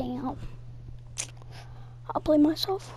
Damn. I'll blame myself.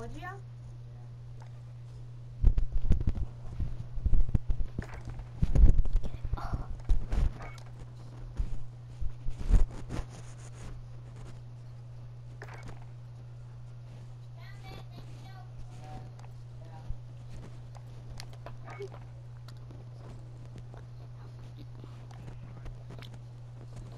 Yeah, would you?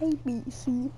A, B, C,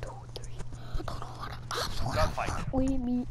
two, three. I don't know what I'm Gunfight. We meet.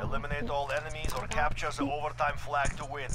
Eliminate all enemies or capture the overtime flag to win.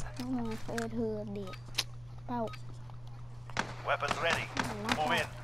Weapons ready. Move in.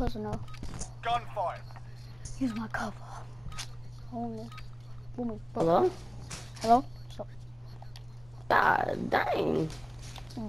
Close enough. Gunfire. Use my cover. Only. Boom. Hello? Hello? So, God ah, dang.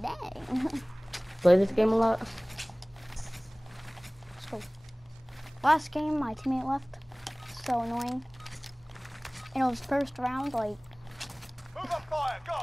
dang. Play this game a lot? so, last game, my teammate left. So annoying. And it was first round, like, Move up fire. Go.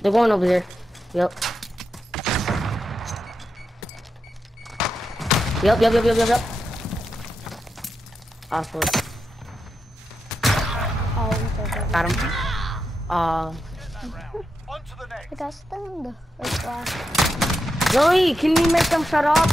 They're going over there. Yep. Yep, yep, yep, yep, yep, yep. Awesome. Oh, he's over. Got him. Uh, On to the next. I got stunned. Or flash. Zoe, can you make them shut up?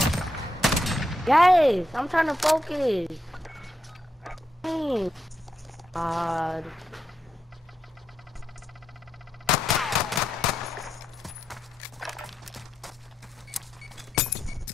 Yes, I'm trying to focus. God.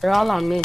They're all on me.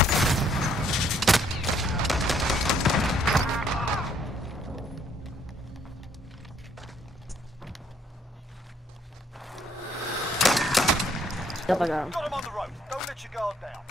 Yep, I got him. Got him on the road. Don't let your guard down.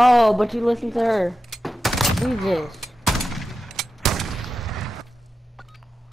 Oh, but you listen to her. Jesus.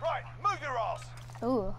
Right, move your ass. Ooh.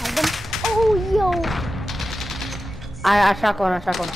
Have them. Oh, yo. I, I shotgun, I shotgun.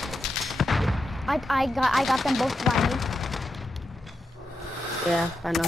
I, I got I got them both blinded. Yeah, I know.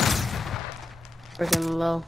Freaking low.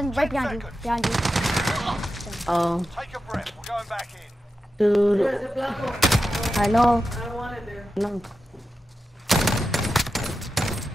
And then right behind you. Behind you. Oh, Take a breath. We're going back in. dude. I know. I don't want it there. No.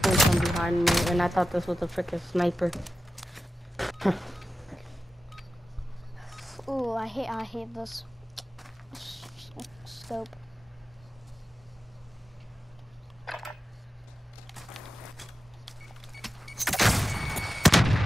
There's some behind me, and I thought this was a freaking sniper. Ooh, I hate I hate this s- s- scope.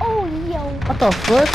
Oh, yo. What the fuck?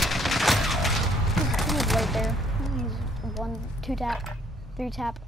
He's, he's right there. He's one, two tap, three tap.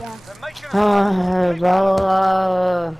Yeah. They're Uh, bro. Uh,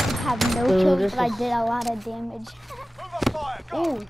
I have no Ooh, kills, this but I did a lot of damage. Move up fire. Go. Ooh.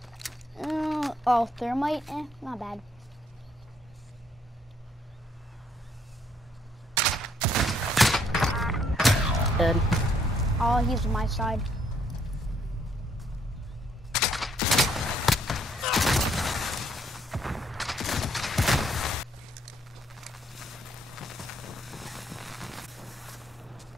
Uh, oh, thermite? Eh, not bad. Dead. Oh, he's on my side.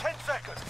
Ten seconds.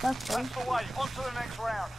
That's one. That's the way. On to the next round.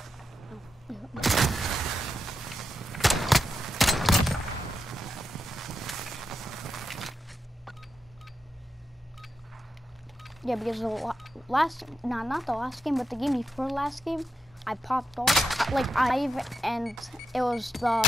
Yeah, because the last, nah, not the last game, but the game before last game, I popped off, like, I've, and it was the,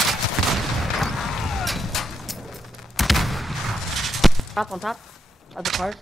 Top on top of the cars.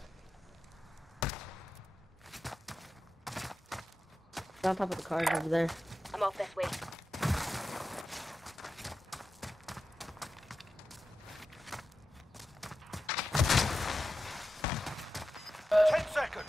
On top of the cars over there. I'm off this way. Ten seconds.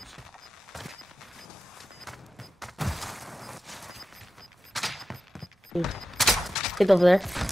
Get over there.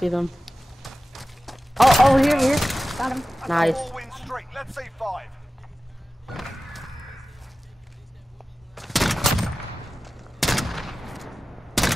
See them. Oh, oh, here, here. Got him. Nice. a four-win streak. Let's see five.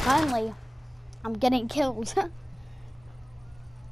Finally, I'm getting killed.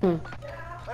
Hmm.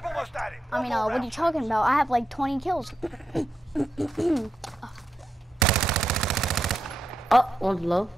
Almost had it. I mean, uh, what are you talking about? I have like 20 kills. Oh, one's low.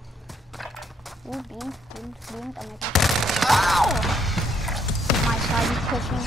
Ooh, beam, beam, beam. Oh my gosh. My side pushing.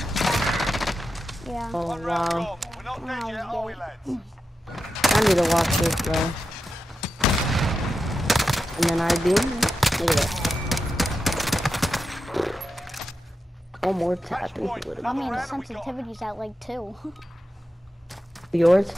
Yeah. Oh, One round wow. We're not dead Oh, yet, are we, I need to watch this, bro. And then I do. Look at that. One more tap. I mean, the sensitivity's at like two. Yours?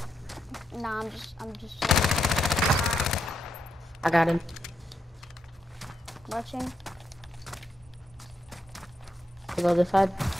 nah, I'm just, I'm just I got him. watching. Go this side.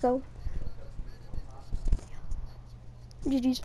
Go. GG's.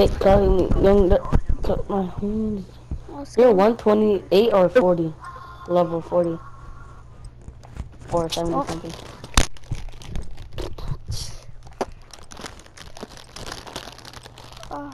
They calling me young. Took my hands. You're 128 or 40? Level 40. Or 70 Oh. something. Oh.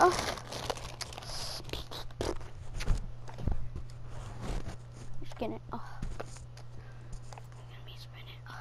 Oh. Just getting it. Oh. Let me spin it. Oh.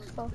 Let's go.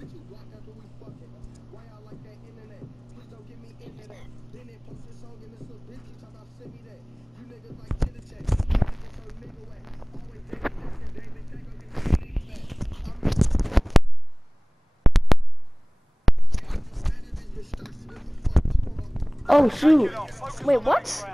Oh shoot! Get off. Focus Wait, what?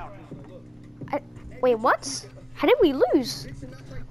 I, wait, what? How did we lose?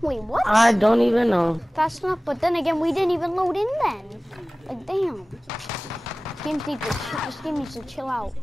Wait, what? I don't even know. Fast enough, but then again, we didn't even load in then. Like, damn. This game needs to, this game needs to chill out.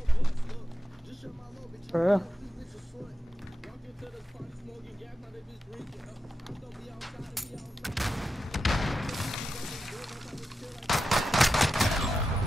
For real.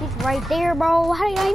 He's right there, bro. How did I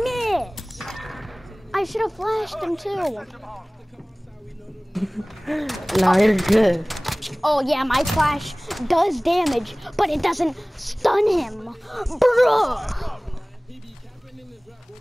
miss? I should have flashed him too. Nah, you're good. Oh yeah, my flash does damage, but it doesn't stun him. Bruh.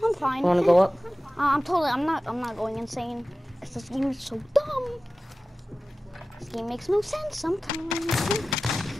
I'm fine. Wanna go up? Uh, I'm totally. I'm not. I'm not going insane. Cause this game is so dumb. This game makes no sense sometimes.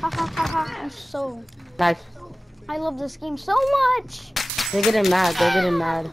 Ha ha ha ha. I'm so. Nice. I love this game so much. They're getting mad. They're getting mad.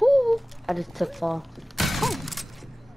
Ooh. I just took fall. Oh.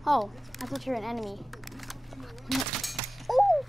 oh, I thought you were an enemy. Ooh.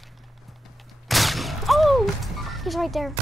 Oh, he's right there.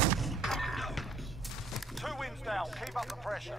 Two wins down. Keep up the pressure.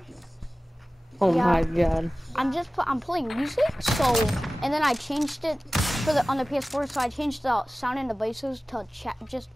Oh Yeah. my god. I'm just put, I'm playing music, so and then I changed it for the on the PS4. So I changed the sound and devices to chat. Just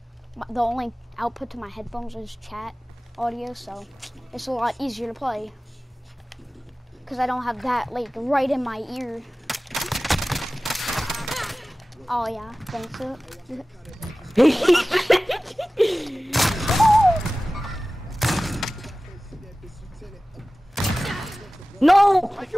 the only output to my headphones is chat audio, so it's a lot easier to play. Cause I don't have that like right in my ear. Oh yeah, thanks. no! What?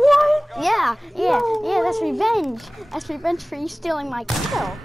Yeah, yeah, yeah. That's revenge. That's revenge for you stealing my kill.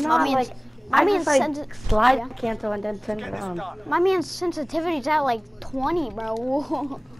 Not man's- like my I man's just like sends slide yeah. cancel and then turn Get this around. My man's sensitivity's at like 20, bro.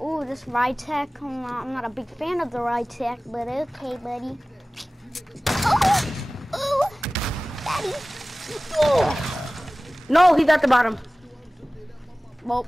Ooh, this ride tech. I'm not, I'm not a big fan of the ride tech, but okay, buddy. Oh, oh, daddy. Oh. No, he's at the bottom. Well,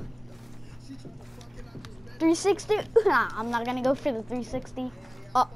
360. Nah, I'm not gonna go for the 360. Oh,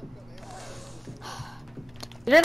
oh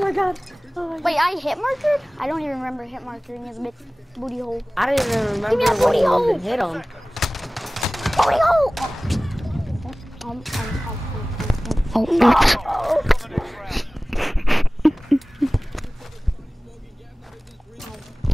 my god. Oh my god. wait, I hit marker? I don't even remember hit marking his bit booty hole. I don't even remember me that booty he hole. hit him. Next round.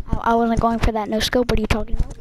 I, I wasn't going for that no scope. What are you talking about?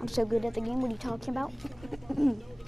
I'm so good at the game. What are you talking about?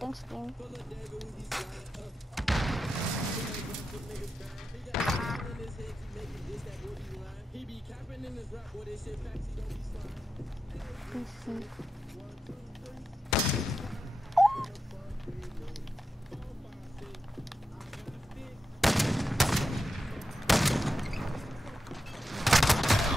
Thanks, game.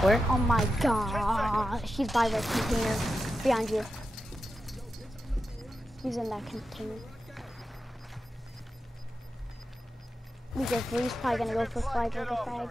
Where? Oh my god. He's by the container. Behind you. He's in that container. We go for he's probably gonna go for flag with a flag.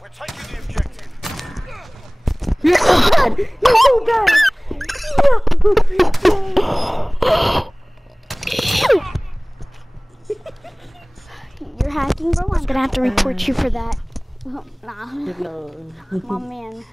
We're taking the objective. You're so bad. You're so bad. hacking, bro. I'm gonna have to report you for that. nah. No. my man,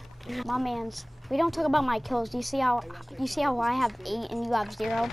my man's. We don't talk about my kills. Do you see how you see how I have eight and you have zero?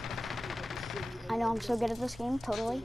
I know I'm so good at this game, totally.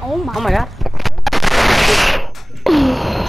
Oh my! Oh my god.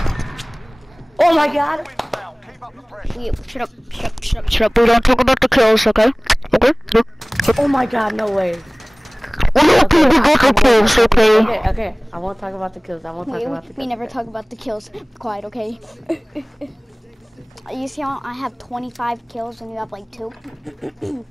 Oh my god. Wins down. Keep up the pressure. Wait, shut up! Shut up! Shut up! Shut up! We don't talk about the kills, okay? Okay? Oh my god, no way. We don't talk about the kills, okay? Okay, okay. I won't talk about the kills. I won't talk We, about the kills. we never talk about the kills. Quiet, okay? you see how I have 25 kills and you have like two?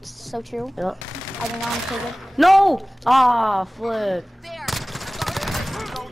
so true. Yep. I don't know, I'm so good. No! Ah, flip.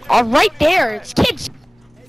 Oh, right there. It's kids.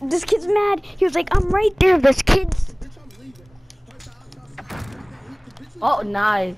This kid's mad. He was like, I'm right there. This kid's. Oh, nice.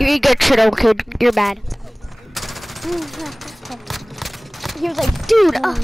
Up. You good shit, old kid. You're bad. He was like, dude. Uh,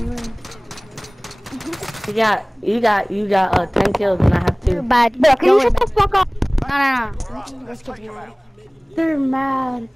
You got, you got, you got uh, 10 kills and I have 2. you're bad. Bro, can you shut the fuck up? No, no, no. This kid's Take him mad. They're mad.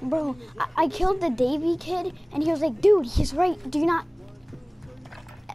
Bro, I, I killed the Davy kid, and he was like, dude, he's right. Do you not?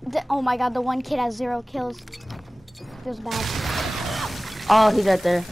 The, oh my god, the one kid has zero kills. Feels bad. Oh, he's right there.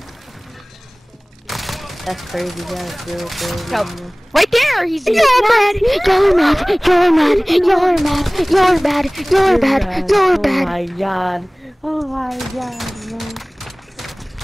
That's crazy, yeah, zero kills. Nope. Right there, he's You're mad, you're mad, you're mad, you're mad, you're bad, you're bad, you're Oh my god. Oh my god, man.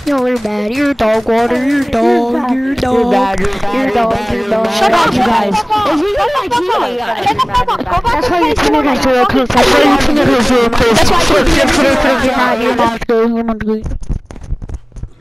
You're bad. You're dog water. You're dog. You're dog. You're bad, you're bad, You're you're dog. You're you're dog. Shut up, you guys. If you don't like me, Shut you're up, bad, shut you're up, bad, you're That's why your teammate has zero kills. That's why your teammate has zero kills. That's why your teammate has You're not. You're not. You're not.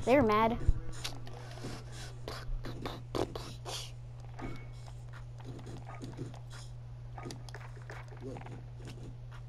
They're mad.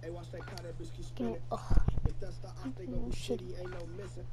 Hey, watch that car, that bitch keep Give me. spinning. Ugh. If that's the op, they gon' be shitty, ain't no missing.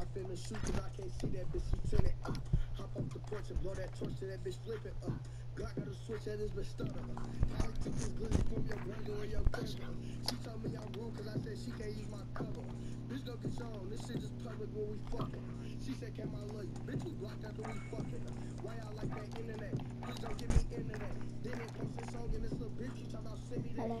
I finna shoot cause I can't see that bitch lieutenant. Uh, hop off the porch and blow that torch to that bitch flipping. Uh, Glock got a switch at this bitch stutter. Uh, took this glizzy from your brother or your cousin. She told me I'm rude cause I said she can't use my cover. Bitch, your own. This shit just public when we fucking. She said, can I love you? Bitch, we blocked after we fucking. Why y'all like that internet? Please don't give me internet. Then it post this song and this little bitch, you talk about send me that.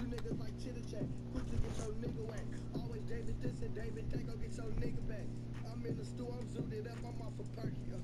You niggas like chitter chat. Quickly get your nigga whack. This and David that. Go get your nigga back. I'm in the stew, I'm zooted up. I'm off a perky. Uh,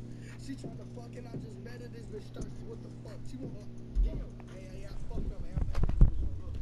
she tryna fuck and I just met her. This bitch thirsty. What the fuck? She want her. Damn. Hey, hey, I fucked up. Hey, I'm back in this bitch. Look.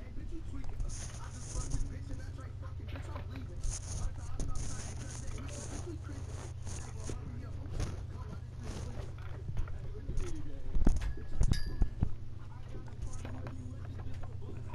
Hey, bitch, you tweaking. Uh, I just fucked this bitch and that's right. Fucking bitch, I'm leaving. I thought I was outside. Hey, girl, hey, bitch, you creeping. Hey, well, hurry up. I'm trying to go. I just been sleeping. Hey, hey, what you mean, gang? Bitch, I just fucked. I got a party where you at. This bitch gon' bust.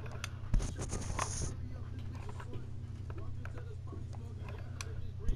Look. Shut the fuck up. Hurry up. This bitch is slut. Walk into this party smoking gas. Now they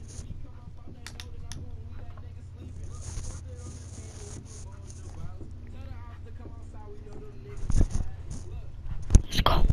just drinking. Uh, I don't be outside. Let's go.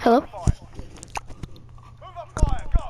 Hello. Fire. Move up fire, go!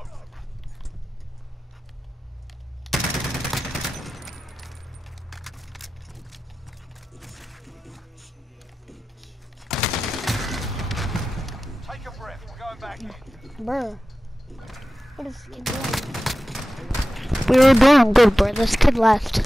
Take a breath, we're going back What is this kid doing? We were doing good, bro. This kid left.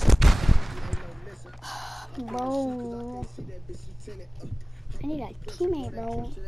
Bro. I need a teammate, bro. She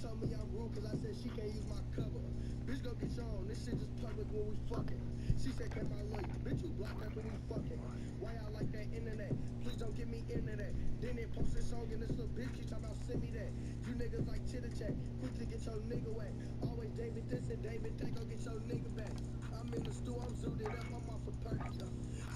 told me I'm rude cause I said she can't use my cover. Bitch, go get your own. This shit just public when we fucking. She said, I love you? Bitch, you blocked after we fucking. Why y'all like that internet? Please don't give me internet. Then they post this song and this little bitch keep talking about send me that. You niggas like chitter chat. Quickly get your nigga whack. Always David this and David that. Go get your nigga back. I'm in the stew, I'm zooted up. I'm off a perky. Uh,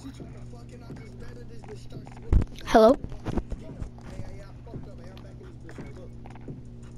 she tryna fuck and I just met her. This bitch thirsty. What? Hello. Hey, hey, I fucked up. Hey, I'm back in this bitch. Look.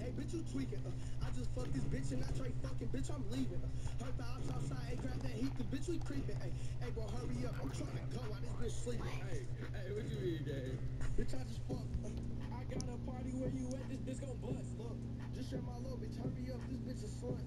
Hey, bitch, you tweaking. Uh, I just fucked this bitch and I try fucking bitch. I'm leaving. Uh, heard the ops outside. Hey, grab that heat. The bitch, we creeping. Hey, hey, bro, hurry up. I'm trying to go. Why this bitch sleeping? Hey, hey, what you mean, gang? Bitch, I just fucked. Uh, I got a party where you at. This bitch gon' bust. Look, just share my low, bitch. Hurry up. This bitch is slut.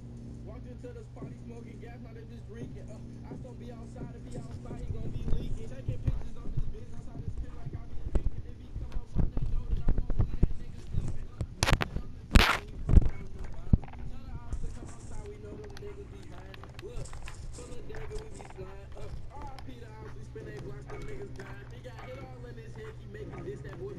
Into this party smoking gas. Now they just drinking. Uh, I don't be outside. If he outside, he gon' be leaking.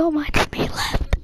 Gonna Don't mind me left.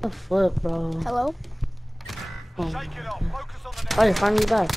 The fuck, bro? Hello. Oh. Shake it off, focus on the next Oh, you finally back.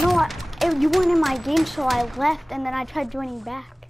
No, I, you weren't in my game, so I left, and then I tried joining back.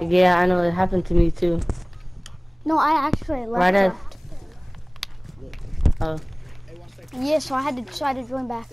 yeah, I know, it happened to me too. No, I actually left. Right. Oh. Yeah, so I had to try to join back.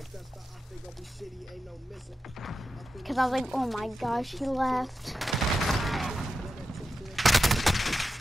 Because I was like, oh my gosh, he left.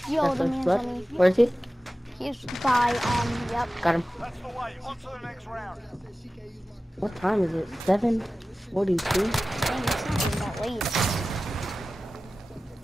Yo, That's the man's on me. Where is he? He's by, um, yep. Got him. What time is it? 7.42? leave.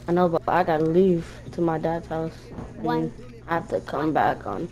I know, but I gotta leave to my dad's house. When? I have to come back on.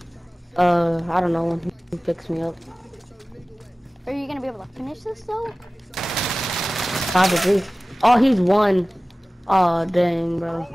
Uh, I don't know when he picks me up. Are you gonna be able to finish this though? Probably. Oh, he's one. Oh, dang, bro.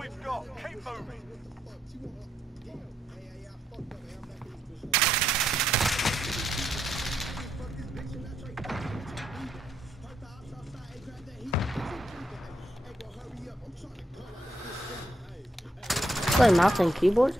Play mouse and keyboard?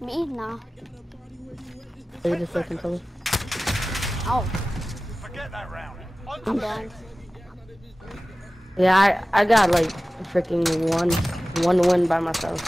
Me? Nah. Wait a second, Toby. Oh, Forget that round. I'm done. Yeah, I I got like freaking one one win by myself.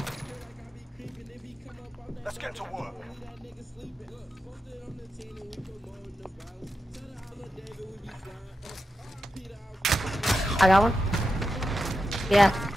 Let's get to work. I got one. Yeah.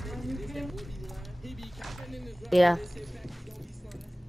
Yeah.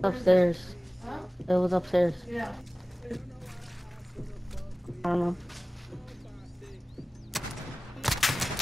Upstairs. It was upstairs. Yeah. I don't know.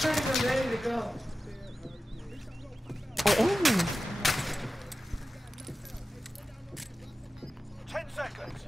Not even ready to go. I am. Ten seconds.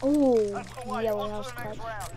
Oh, That's the yeah, On that was to the next clutch. round.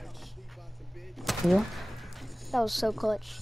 Yeah. That was so clutch.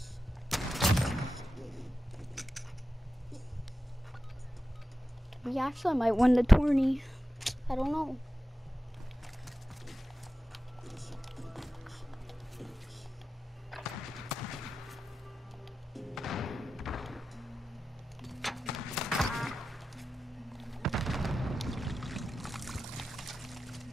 We actually might win the tourney. I don't know.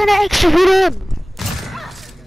I was trying to execute him.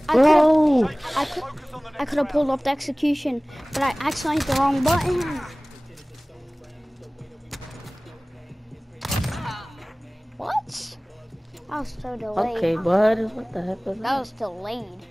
I could have I could Focus on the I could have pulled off the execution, but I accidentally hit the wrong button. What? That was so delayed. Okay, bud. What the heck was That that? was delayed.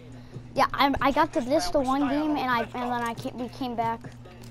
Yeah, I, I got to this the one game and I and then I came, we came back,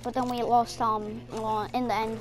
but then we lost um in the end.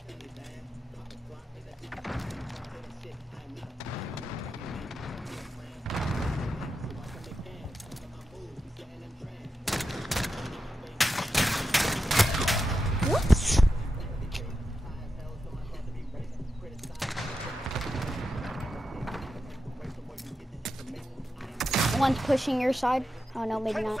Pushing your side. Oh no, maybe not.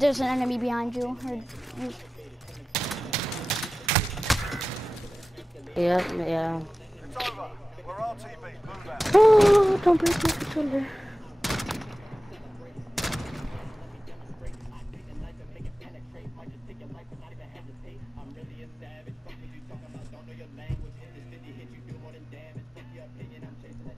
There's an enemy behind you. Or Yeah, yeah. It's over. We're RTB. Move out. Oh, don't break my controller.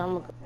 Dude,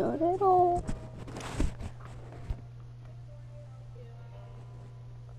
Not at all.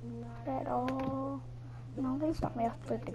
Not at all. No, they got me off with the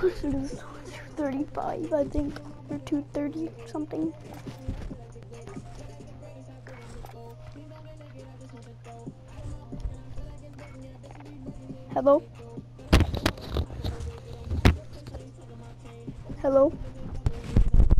grid. Thirty-five, I think, or two thirty something. Hello. Hello.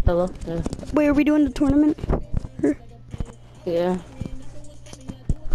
Hello? Yeah. Wait, are we doing the tournament? Yeah.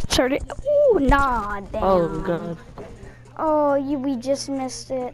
Started. Ooh, nah, damn. Oh, God. Oh, you, we just missed it.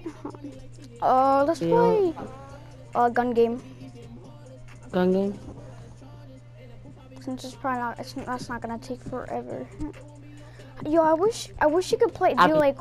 Oh, let's Yeah. play. Uh, gun game. Gun game? Since it's probably not, it's that's not gonna take forever. Yo, I wish, I wish you could play. Do like,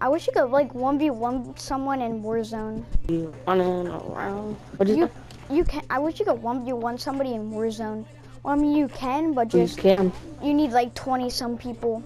I wish you could like one v one someone in Warzone. You running around? What is You, that? you can. I wish you could one v one somebody in Warzone. Well, I mean, you can, but You just can. you need like twenty some people.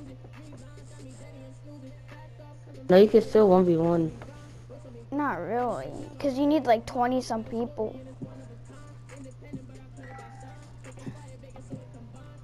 No, you can still 1v1. Not really, cause you need like twenty some people.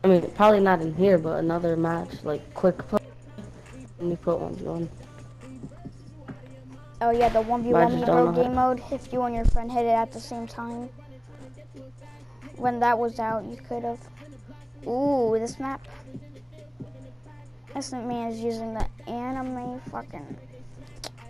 I mean, probably not in here, but another match, like quick play. And you put 1v1. Oh yeah, the one v I one just don't hero game mode. If you and your friend hit it at the same time. When that was out, you could have. Ooh, this map. This man is using the anime fucking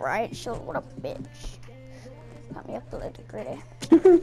right shield. What a bitch. Got me up to the gritty.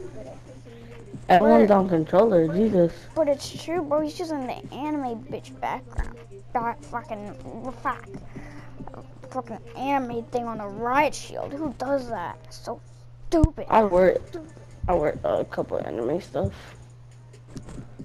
Everyone's on controller, Jesus. But it's true, bro. He's using the anime bitch background. That fucking fuck. Fucking anime thing on the right shield. Who does that? So stupid. I worked. I worked a couple anime stuff.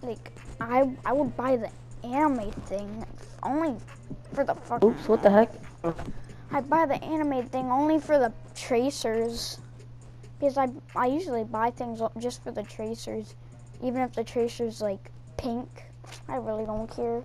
Like I I would buy the anime thing only for the fucking. Oops, what the heck? I'd buy the anime thing only for the tracers because I I usually buy things just for the tracers, even if the tracer's like pink. I really don't care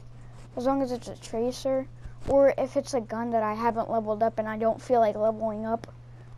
as long as it's a tracer or if it's a gun that I haven't leveled up and I don't feel like leveling up.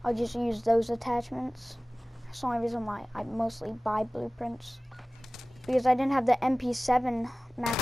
I'll just use those attachments. That's the only reason why I mostly buy blueprints because I didn't have the MP7 max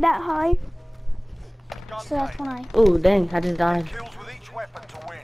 that high. Gun So that's when I. Ooh, dang, I just died. Kills with each weapon to win.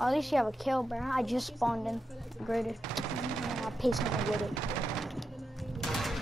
At least you have a kill, bro. I just spawned in. Graded. I'm pacing to get it.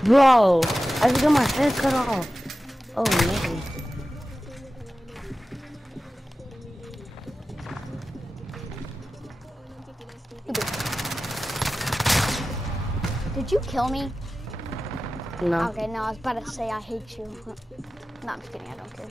Bro, I just got my head cut off. Oh, no. Did you kill me? No. Okay, no, I was about to say I hate you. No, I'm just kidding. I don't care.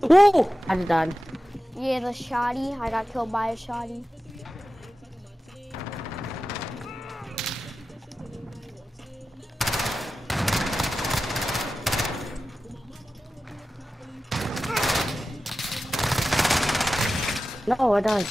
Whoa! I just died. Yeah, the shoddy. I got killed by a shoddy. No, I died.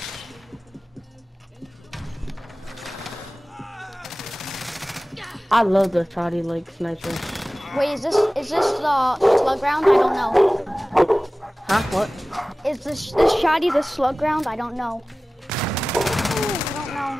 I love the shoddy like sniper. Wait, is this is this the slug round? I don't know. Huh? What? Is this this shoddy the slug round? I don't know. Ooh, I don't know.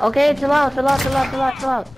Okay, chill out, chill out, chill out, chill out, chill out.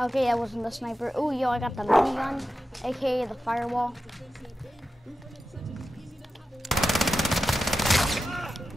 Okay, that wasn't the sniper. Ooh, yo, I got the minigun, aka the firewall.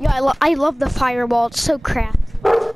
Yo, I, lo I love the firewall. It's so crap. Am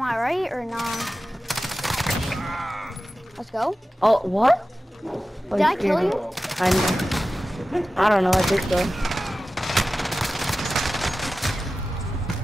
I right or not? Let's go. Oh, what? Oh, Did I kill you? I know. I don't know, I think so.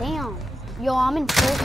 Damn. Yo, I'm in first.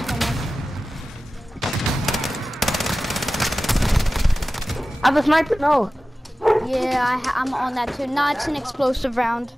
I have a sniper, no. Yeah, I ha I'm on that too. Nah, it's an explosive round.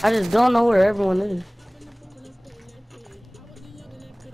I just don't know where everyone is.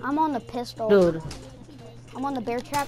I'm on the pistol. Dude, I'm on the bear trap.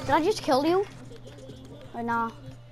Did I just kill you? Or nah?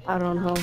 I don't know.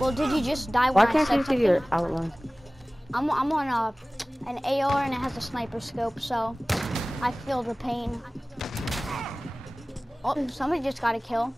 Well, did you just die Why I can't you see your outline? I'm, I'm on uh, a, an AR and it has a sniper scope, so I feel the pain. Oh, somebody just got a kill.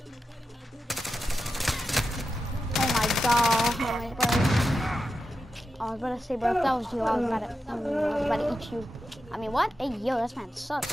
Oh my god. Oh. I was about to say, bro, if that was you, I was about to, I was about to eat you. I mean, what? Hey, yo, this man sucks.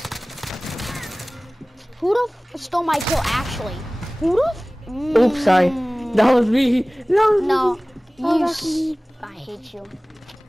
Who the stole my kill, actually? Who the f- Oops, sorry. Mm. That was me. That was No, me. Oh, that's me. I hate you.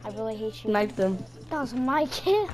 I really hate you. Snipe them. That was my kill.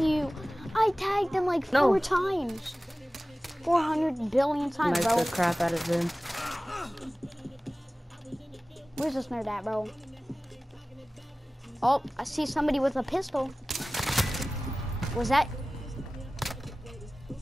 You. I tagged them like No. four times. 400 billion times, Snipe bro. the crap out of them. Where's this nerd at, bro? Oh, I see somebody with a pistol. Was that?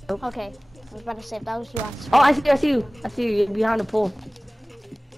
Nope. Okay. I was about to say if that was you. I Oh, I see you, I see you. I see you. You're behind the pole.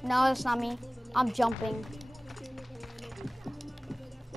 No, it's not me. I'm jumping.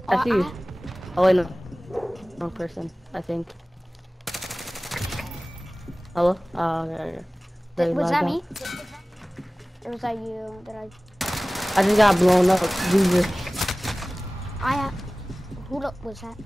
I Oh, see you. Oh, wait, no. Wrong person, I think. Hello? Oh, okay, okay. Very was that me? Or was that you? Did I? I just got blown up. Jesus. I. Who the, was that?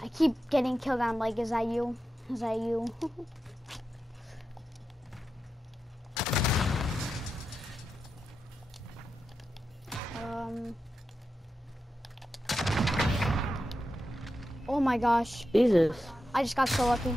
I keep getting killed. I'm like, is that you? Is that you? um. Oh my gosh. Jesus. I just got so lucky.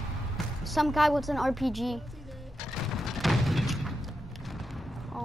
Some guy with an RPG.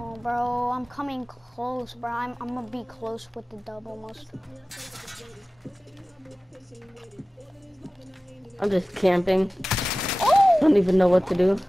Oh, bro, I'm coming close, bro. I'm, I'm gonna be close with the dub almost. I'm just camping. Oh! Don't even know what to do.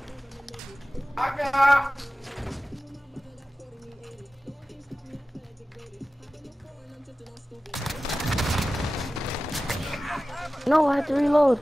No, I have to reload.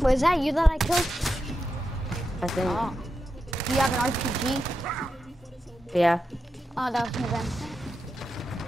Was that you that I killed? I think. Oh. Do you have an RPG? Yeah. Oh, that was me then.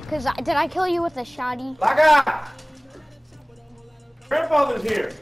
Cause I, did I kill you with a shoddy? Black eye! Grandfather's here.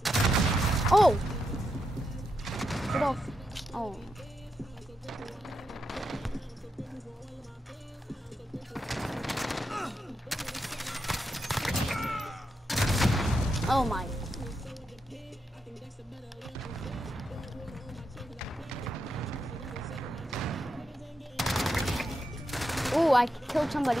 Killed somebody.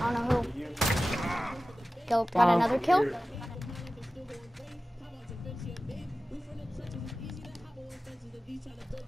I don't know who. Killed, got Wow. another kill.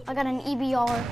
I got an EBR.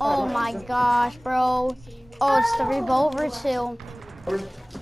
Oh my gosh, bro. Oh, it's the revolver too.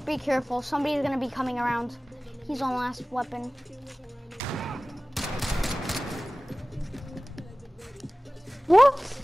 Be careful. Somebody's gonna be coming around. He's on last weapon. What?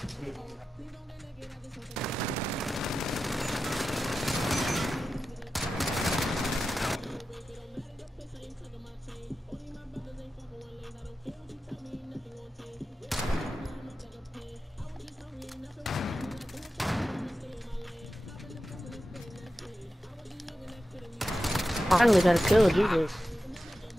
Finally got a kill, Jesus.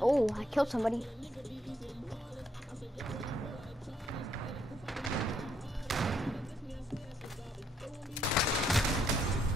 Oh, I killed somebody.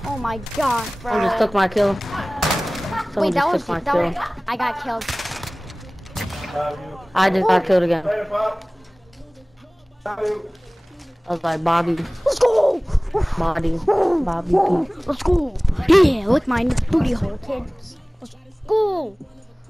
Oh my god, bro. Someone just took my kill. Someone Wait, that was my that kill. was, I got killed. I just got killed again. I was like, Bobby, Let's go! Bobby, Bobby. P. Let's go! Yeah, look my booty hole, kids. Let's go!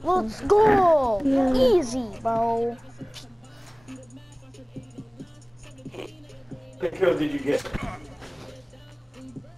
Let's go! Easy, bro. What kill did you get?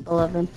11.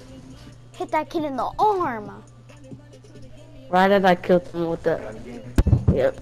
Hit that kid in the arm. Right as I killed him with the. Yep.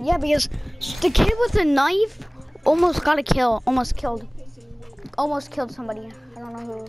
Yeah, because the kid with the knife almost got a kill. Almost killed. Almost killed somebody. I don't know who.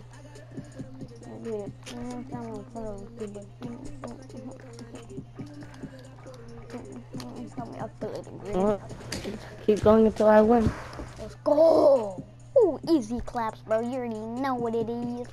Keep going until I win. Let's go! Ooh, easy claps, bro. You already know what it is.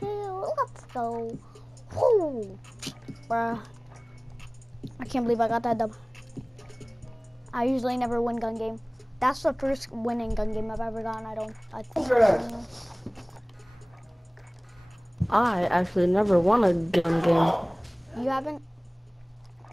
Let's go. Woo! Bruh. I can't believe I got that dub. I usually never win gun game. That's the first winning gun game I've ever gotten. I don't. I think. I actually never won a gun game. You haven't?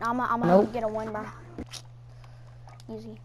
I'm gonna Nope. get a win, bro. Easy.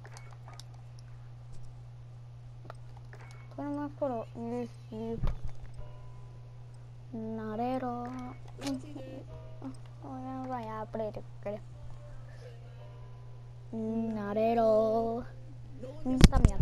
Put my photo. You. Not at all. Oh, yeah. I played it.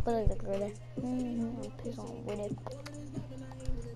Not at all. Stop me.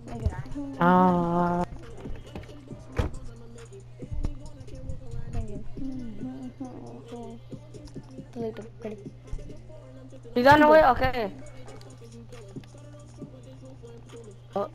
I played it. Ah? Okay. Oh,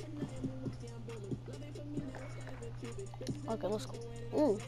Okay, let's go. Ooh.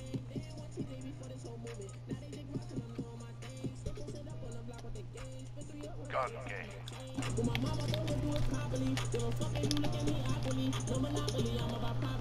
Gun.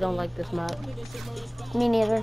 Don't like this map. Me neither.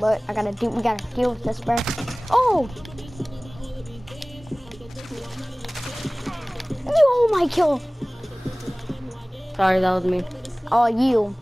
But I gotta do. We gotta deal with this, bro. Oh! Oh my kill! Sorry, that was me. Oh, you.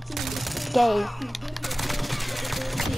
Gay.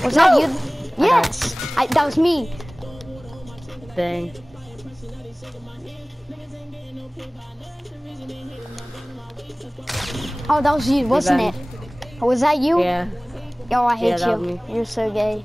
Was that you? Yes! I, that was me. Dang. Oh, that was you, wasn't it? bad. Oh, was that you? Yeah. Oh, I hate was you. You're so gay.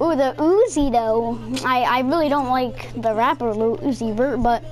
Ooh, the Uzi though. I, I really don't like the rapper Lil Uzi Vert, but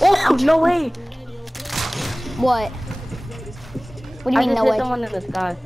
Oh, no way. what? What do you I mean no way? someone in the sky.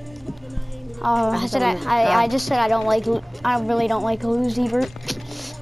Oh, I just said I, don't like I, I just said I don't like I really don't like Uzi Vert,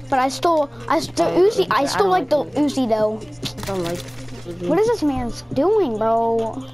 but I still I still Oh, Uzi I I still don't like the like Uzi though. Don't like. What is this man's doing, bro?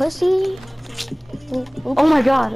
Pussy. Oop- Oh my god.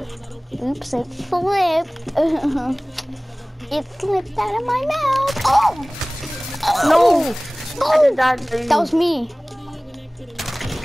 Oops, it slipped. it slipped out of my mouth. Oh! oh! No. Oh! just died for you. That was me.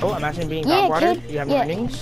Oh, imagine being Yeah, top water. kid. You have Yeah. earnings.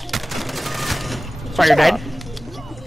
Sorry, you're dead.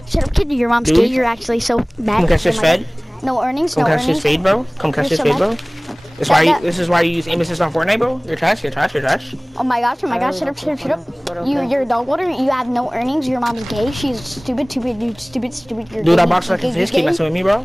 Shut up, kid. Your mom's Dude. gay. You're actually so bad. Come catch this Oh fed. No earnings. Come no catch this fade, bro. Come catch this so fade, bad. bro. This why you, this is why you use aim assist on Fortnite, bro. You're trash. You're trash. You're trash. Oh my gosh, oh my gosh, shut up, shut up, shut up, shut up. You, you're a dog water, you have no earnings, your mom's gay, she's stupid, stupid, you stupid, stupid, you're Dude, gay, I box like gay, a fish. Keep messing with me, bro.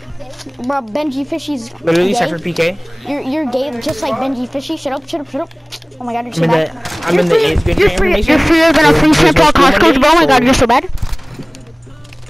Bro, Benjyfishy's Literally, gay. except for PK. You're, you're gay, just like Benjyfishy, shut up, shut up, shut up. Oh my god, you're I'm so in the. I'm in the is good You're free, you're freer than a free sample no at school Costco's, bro, oh my god, you're so bad.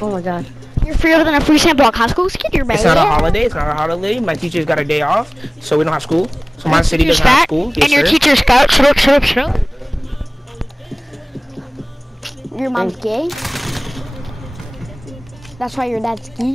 Oh my god. You're freer than a free sample at Costco's, kid, you're bad. It's not a holiday. It's not a holiday. My teacher's got a day off, so we don't have school. So my city doesn't have school. Yes, and your sir. teacher's fat, shut up, shut up, shut up. Your mom's gay? That's why your dad's gay.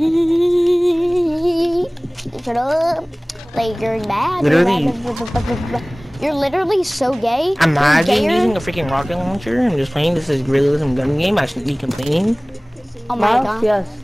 Shut up. Like, you're bad. you're Literally. You're literally so gay. I'm You're not using a freaking rocket launcher. I'm just playing. This is realism gun game. I shouldn't be complaining. Oh my Mouse? god. Yes.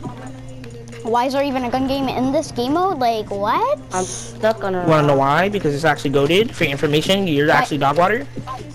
Why is there even a gun game in this game mode? Like, what? I'm stuck on a. You wanna know why? Because it's actually goaded. For your information, you're actually dog water.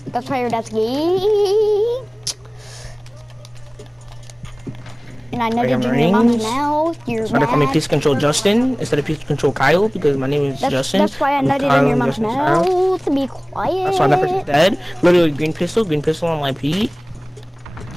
That's why your dad's gay. And I nutted have you in your mom's rings. mouth. You're So they call me. Piece Control Justin instead of Piece Control Kyle because my name is That's, Justin. that's why I I'm nutted in Kyle, your I'm mom's Justin's child. mouth. Be quiet. That's why that person's dead. Literally green pistol, green pistol on my pee.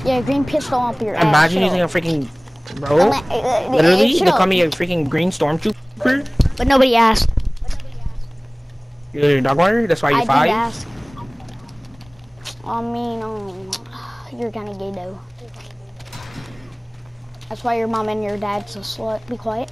Yeah, green pistol up your ass. Imagine Shut using a freaking I'm bro. uh, uh, Literally, they call me a freaking green stormtrooper. But nobody asked. You're a dog water. That's why I you're did five. ask. I mean, um, you're kind of gay though. That's why your mom and your dad's a slut. Be quiet.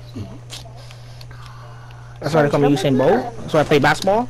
That's why they call me Usain Bolt. That's why I play basketball.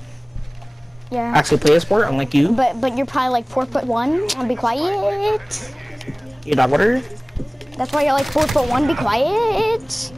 Yeah. I Actually play a sport, unlike you. But but you're probably like four foot one. And be quiet. You're dog water. That's why you're like four foot one. Be quiet.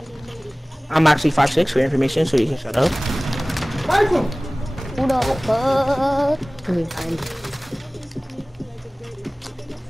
I'm actually five six for information, so you can shut up. Who the fuck?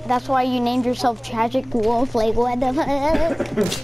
That's why you named yourself Tragic Wolf. Like what the fuck?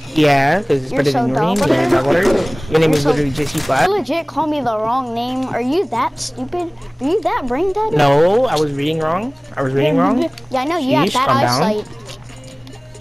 Yeah, because it's You're better so than your name. dumb. You're a dog water. Your name You're is so- literally JC Flat. You legit call me the wrong name. Are you that stupid? Are you that brain dead? No, I was reading wrong. I was reading wrong. Yeah, I know you have Sheesh, bad calm down.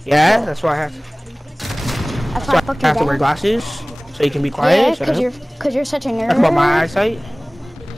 Eyesight. Yeah, that's why I have, That's that's why why I fucked I your have to wear glasses so you can be quiet. Shut because you're because you're such a nerd. That's about my eyesight.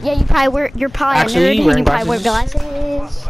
Yeah, you probably wear you're probably Actually, a nerd and wearing you probably wear glasses. glasses.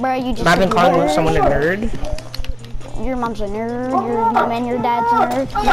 Bro, you just I've been calling nerd. someone a nerd. Your mom's a nerd. Your mom and your dad's a nerd. No.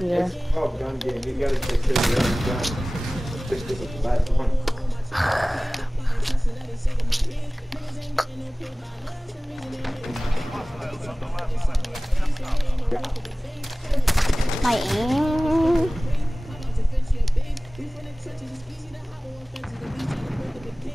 Yeah. Oh, gun game. You gotta take care of your own gun. This this is the last one. My aim.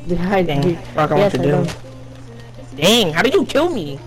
Behind Dang, you. fuck, I Yes, want to I do. know. Dang, how did you kill me?